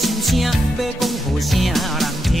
心声，要讲予谁人听？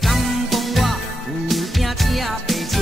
敢讲我有影吃白吃？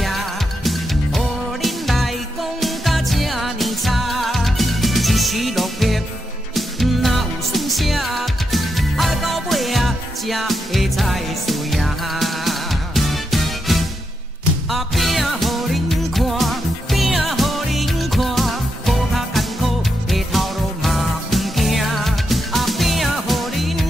予恁来讲甲这呢差，一时落魄，哪有算声？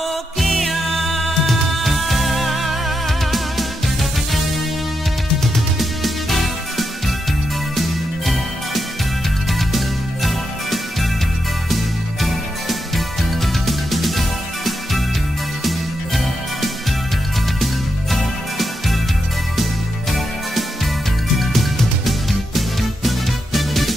walk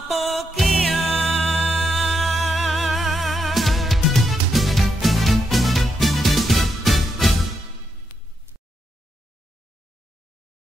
Apocalypse.